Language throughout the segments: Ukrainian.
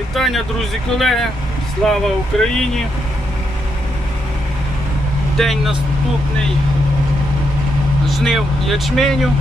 Вітання, друзі, колеги! Слава Україні! День наступний жнив ячменю.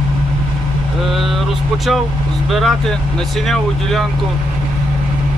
Е, Розпочав збирати насінняву ділянку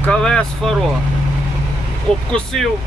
КВС Фаро. Обкосив е,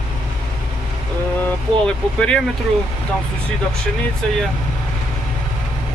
поле по периметру, там сусіда пшениця є.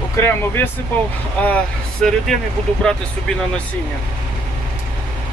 Окремо висипав, а з середини буду брати собі на насіння.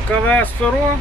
КВС Феро,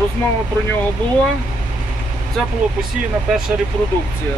розмова про нього було. Це була посіяна перша репродукція.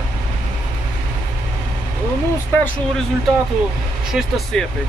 Ну, з першого результату щось та сипить.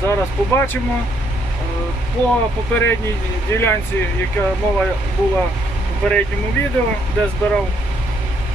Зараз побачимо. Е, По попередній ділянці, яка мова була в попередньому відео, де збирав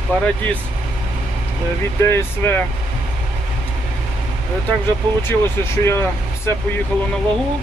парадіс е, від ДСВ. Е, Так вже вийшло, що я все поїхало на вагу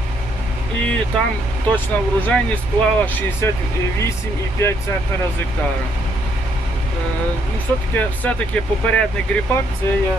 і там точна врожайність склала 68,5 центнера з гектара. Е, Ну, все-таки, все-таки попередник гріпак це є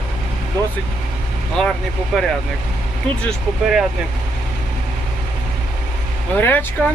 досить гарний попередник. Тут же ж попередник гречка,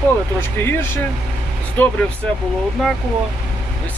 поле трошки гірше, з добре все було однаково,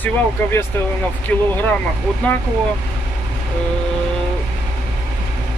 сівалка виставлена в кілограмах однаково. Е,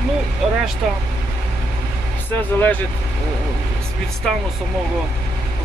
Ну, решта все залежить е, від стану самого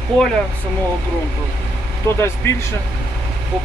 поля, самого ґрунту. Хто дасть більше,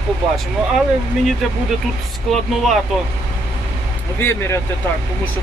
побачимо. Але мені де буде тут складновато виміряти так, тому що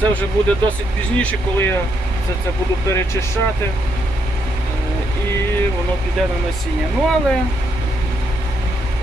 це вже буде досить пізніше, коли я це, це буду перечищати е, і воно піде на насіння. Ну але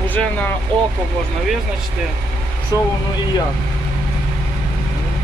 вже на око можна визначити, що воно і як.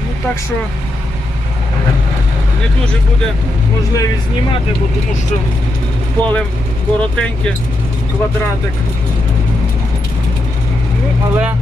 Ну так що не дуже буде можливість знімати, бо тому що поле коротеньке, квадратик. Ну, але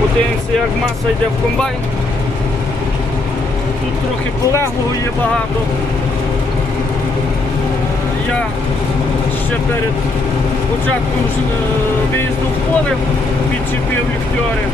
подивимося, як маса йде в комбайн. Тут трохи полеглого є багато. Я ще перед початком е, виїзду в поле підчепив ліфтьори.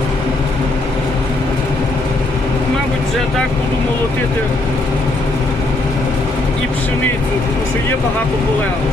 Вже так буду молотити і пшеницю, тому що є багато полегу.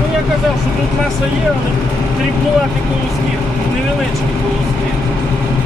Ну, я казав, що тут маса є, але дрібнуваті колоски, невеличкі колоски.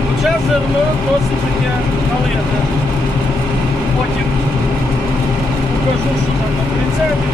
Хоча зерно досить таке налите. Потім покажу, що там на прицепі.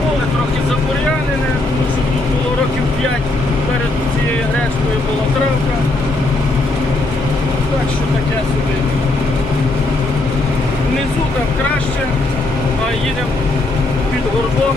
Поле трохи забур'янене, тому що тут було років 5 перед цією гречкою була травка. Так що таке собі. Внизу там краще, а їдемо під горбом.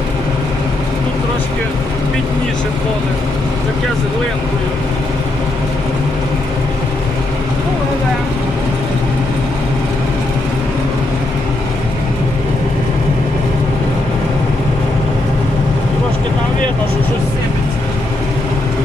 Тут трошки бідніше поле, таке з глинкою. Ну, але трошки там видно, що щось сипеться.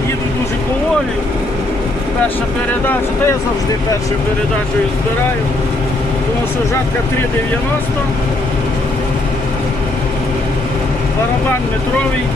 Їду дуже поволі. Перша передача, та я завжди першою передачею збираю, тому що жатка 3,90, барабан метровий,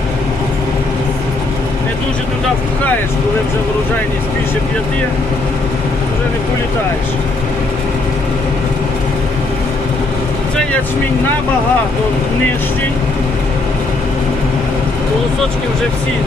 не дуже туди впхаєш, коли вже врожайність більше п'яти, вже не політаєш. Цей ячмінь набагато нижчий. Колосочки вже всі,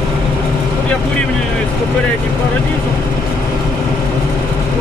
я порівнюю з попереднім парадізом.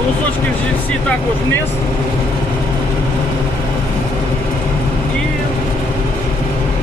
Колосочки вже всі також вниз. І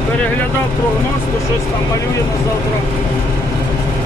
переглядав прогноз, то щось там малює на завтра,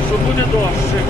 що буде дощик.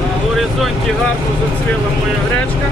На горизонті гарно зацвіла моя гречка.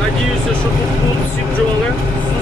Надіюся, що тут будуть всі бджоли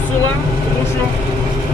з села, тому що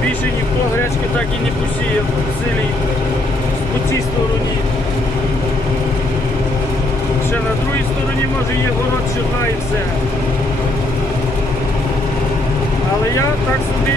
більше ніхто гречки так і не посіяв в по цій стороні. Ще на другій стороні може є город щодна і все. Але я так собі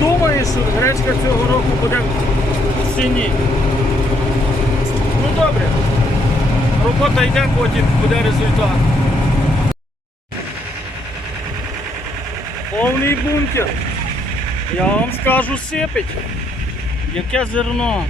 думаю, що гречка цього року буде в ціні. Ну добре, робота йде, потім буде результат. Повний бункер. Я вам скажу сипить. Яке зерно?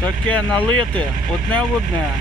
Таке налите одне в одне.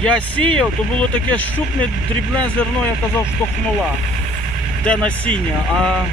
я сіяв, то було таке щупне дрібне зерно, я казав, що хмола. Де насіння, а,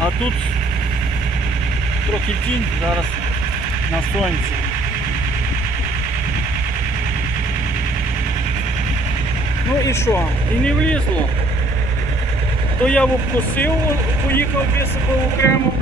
а тут трохи тінь зараз на сонці. Ну і що? І не влізло. То я обкосив, поїхав, висипав окремо.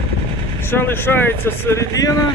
Ще лишається середина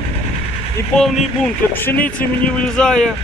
і повний бункер. Пшениці мені влізає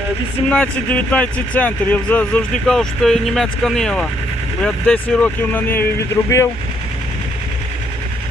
е, 18-19 центрів. Я завжди кажу, що це німецька нива. Бо я 10 років на ниві відробив.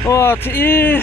От, і,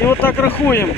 і отак рахуємо,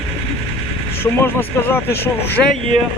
що можна сказати, що вже є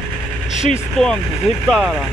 6 тонн гектара.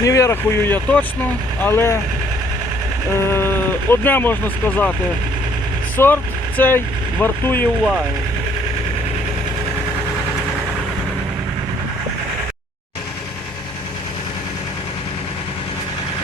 Не вирахую я точно, але е, одне можна сказати, сорт цей вартує уваги.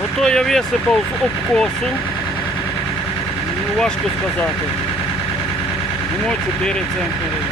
Ото я висипав з обкосу. Ну, важко сказати. Ну, 4 центнери.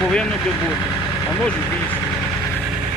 Повинно би бути. А може більше.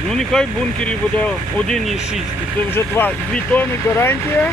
Ну нехай в бункері буде 1,6. Це вже 2, 2 тонни гарантія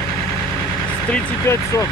з 35 соток.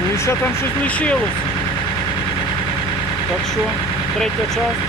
Ну і ще там щось лишилося. Так що третя часть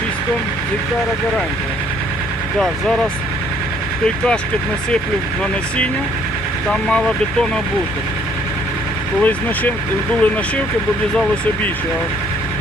6 тонн гектара гарантія. Так, зараз той кашкет насиплю на насіння, там мала би тона бути. Колись були нашивки, бо в'язалося більше,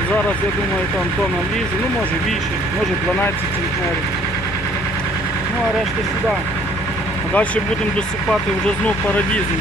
зараз я думаю там тона влізе, ну може більше, може 12 центнерів. Ну а решта сюди. А далі будемо досипати вже знов парадізм.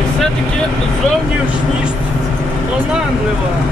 І все-таки зовнішність оманлива.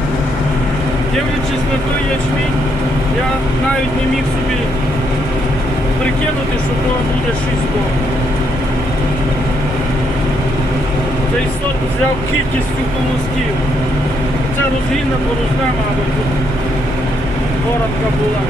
Дивлячись на той ячмінь, я навіть не міг собі прикинути, що то буде 6 тонн. Цей сорт взяв кількістю помостів. Це розгінна порожна, мабуть, тут коротка була.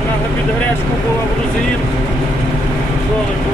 Вона під гречку була в розгін. Долику.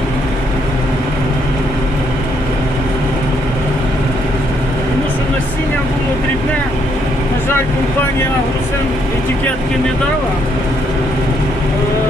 Тому що насіння було дрібне. На жаль, компанія Агросен етикетки не дала,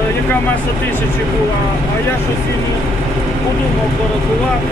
е, яка маса тисячі була, а я щось йому подумав порахувати.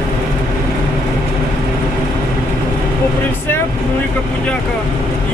Попри все, велика подяка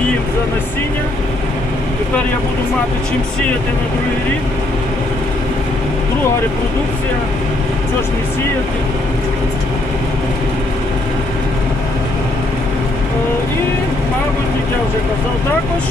їм за насіння. Тепер я буду мати чим сіяти на другий рік. Друга репродукція. Що ж не сіяти? І, мабуть, як я вже казав, також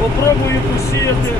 попробую посіяти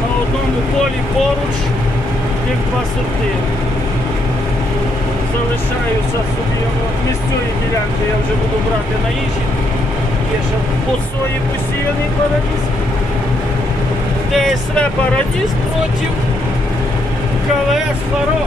на одному полі поруч тих два сорти. Залишаюся собі, не цієї ділянки я вже буду брати на їжі. Є ще по сої посіяний парадіз. ДСВ парадіз проти КВС Фаро.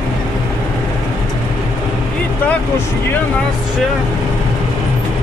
І також є у нас ще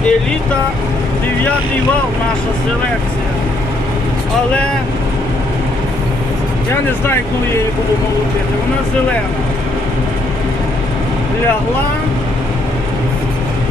еліта 9 вал наша селекція. Але я не знаю, коли я її буду молотити. Вона зелена. Лягла.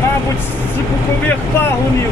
Мабуть, з бокових пагонів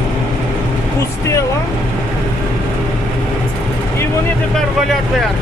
пустила. І вони тепер валять вверх.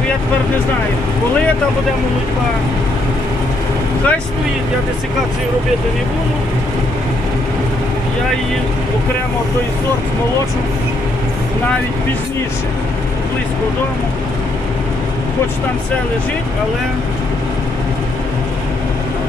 Ну, Я тепер не знаю, коли та буде молодьба. Хай стоїть, я десикацію робити не буду. Я її окремо той сорт молочу навіть пізніше, близько дому. Хоч там все лежить, але,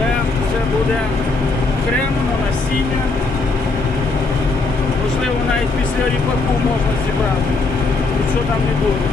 але це буде окремо на насіння. Можливо, навіть після ріпаку можна зібрати. Нічого там не буде.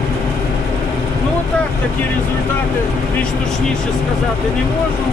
Ну так, такі результати більш точніше сказати не можу.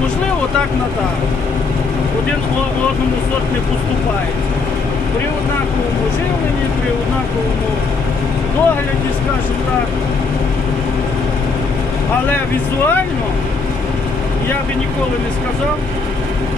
Можливо, так на так. Один одному сорт не поступається. При однаковому живленні, при однаковому догляді, скажімо так. Але візуально я би ніколи не сказав,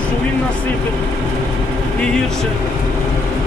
що він насипить і гірше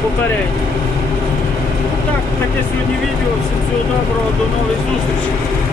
попередньо. Ну так, таке сьогодні відео. Всім всього доброго, до нових зустрічей.